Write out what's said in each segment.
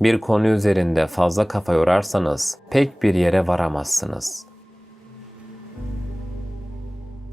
Bir konu üzerinde fazla kafa yorarsanız pek bir yere varamazsınız.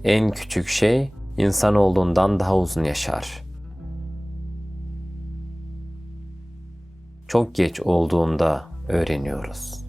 En küçük şey insan olduğundan daha uzun yaşar. Çok geç olduğunda öğreniyoruz.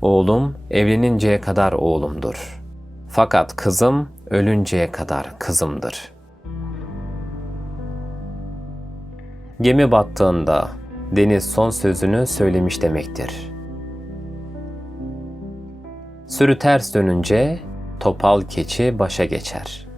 Oğlum evleninceye kadar oğlumdur. Fakat kızım ölünceye kadar kızımdır. Gemi battığında deniz son sözünü söylemiş demektir. Sürü ters dönünce topal keçi başa geçer.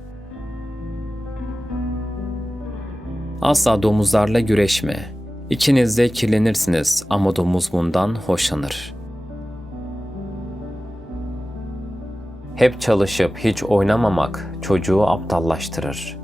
Asla domuzlarla güreşme. İkiniz de kirlenirsiniz ama domuz bundan hoşlanır. Hep çalışıp hiç oynamamak çocuğu aptallaştırır.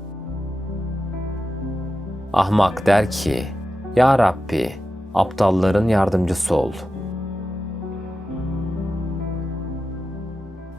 Ahmak der ki, Ya Rabbi, aptalların yardımcısı ol.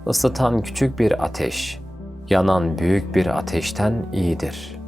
Isıtan küçük bir ateş, yanan büyük bir ateşten iyidir.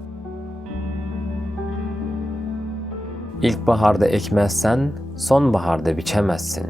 İlkbaharda ekmezsen, sonbaharda biçemezsin.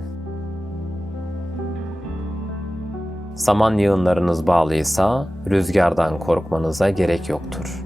Saman yığınlarınız bağlıysa, rüzgardan korkmanıza gerek yoktur.''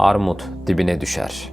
Armut dibine düşer.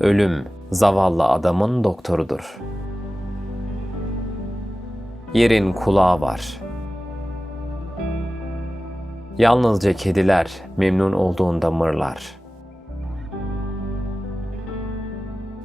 Ölüm zavallı adamın doktorudur. Yerin kulağı var. Yalnızca kediler memnun olduğunda mırlar.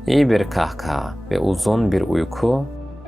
İyi bir kahkaha ve uzun bir uyku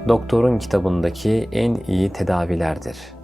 doktorun kitabındaki en iyi tedavilerdir.''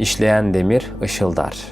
İşleyen demir ışıldar.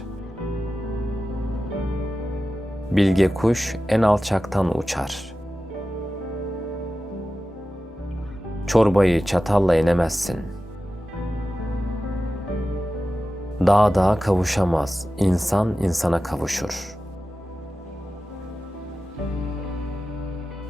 Bilge kuş en alçaktan uçar. Çorbayı çatalla yenemezsin. Dağ dağa kavuşamaz, insan insana kavuşur.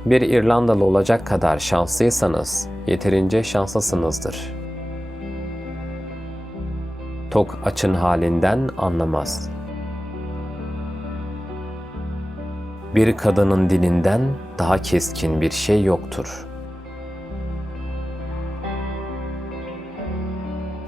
Bir İrlandalı olacak kadar şanslıysanız yeterince şanslısınızdır.'' Tok açın halinden anlamaz. Bir kadının dilinden daha keskin bir şey yoktur.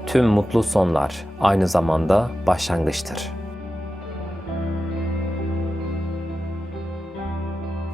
Tüm mutlu sonlar aynı zamanda başlangıçtır.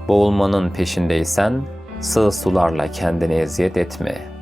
Boğulmanın peşindeysen sığ sularla kendini eziyet etme.''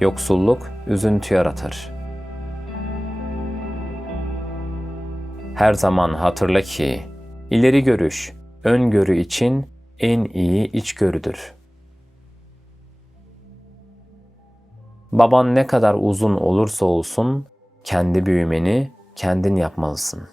Yoksulluk üzüntü yaratır. Her zaman hatırla ki ileri görüş, öngörü için en iyi içgörüdür. Baban ne kadar uzun olursa olsun kendi büyümeni kendin yapmalısın.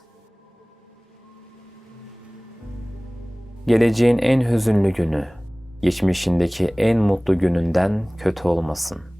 Geleceğin en hüzünlü günü, geçmişindeki en mutlu gününden kötü olmasın.''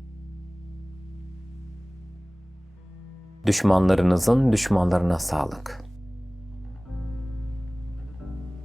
Düşmanlarınızın düşmanlarına sağlık.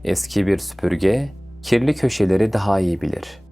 Eski bir süpürge kirli köşeleri daha iyi bilir.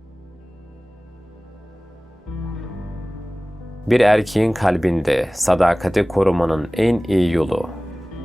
Bir erkeğin kalbinde sadakati korumanın en iyi yolu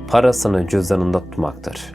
parasını cüzdanında tutmaktır.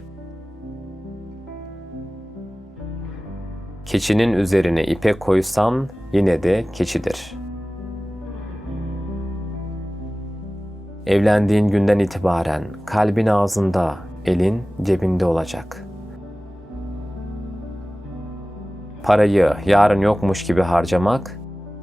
Keçinin üzerine ipek koysan yine de keçidir.'' Evlendiğin günden itibaren kalbin ağzında, elin cebinde olacak. Parayı yarın yokmuş gibi harcamak,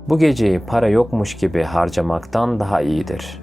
bu geceyi para yokmuş gibi harcamaktan daha iyidir.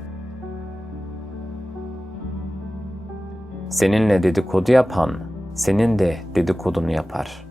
Seninle dedikodu yapan, senin de dedikodunu yapar.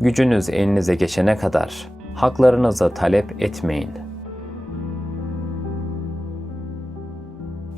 Gücünüz elinize geçene kadar haklarınızı talep etmeyin.''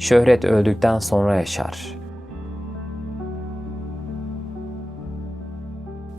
Şöhret öldükten sonra yaşar.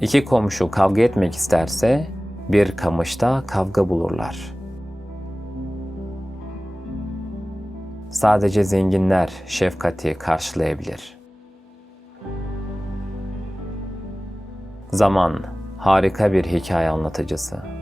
İki komşu kavga etmek isterse bir kamışta kavga bulurlar. Sadece zenginler şefkati karşılayabilir. Zaman harika bir hikaye anlatıcısı.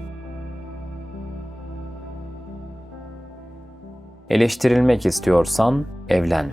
Eleştirilmek istiyorsan evlen.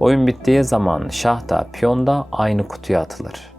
Oyun bittiği zaman şah da piyon da aynı kutuya atılır.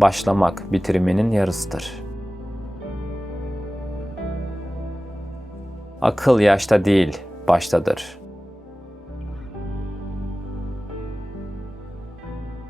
Başlamak bitirmenin yarısıdır. Akıl yaşta değil, baştadır.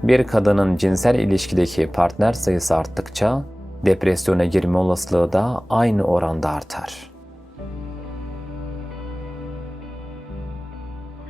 Bir kadının cinsel ilişkideki partner sayısı arttıkça depresyona girme olasılığı da aynı oranda artar.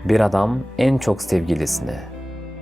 Bir adam en çok sevgilisini,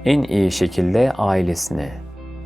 en iyi şekilde ailesini,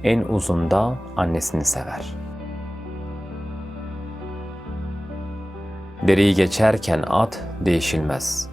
en uzun da annesini sever. Dereyi geçerken at değişilmez.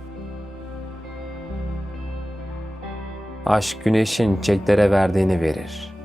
Aşk güneşin çiçeklere verdiğini verir.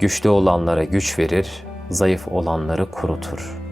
Güçlü olanlara güç verir, zayıf olanları kurutur.''